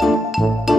Música